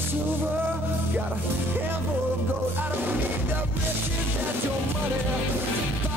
silver, got a handful of gold. I don't need the riches, that your money.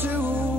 to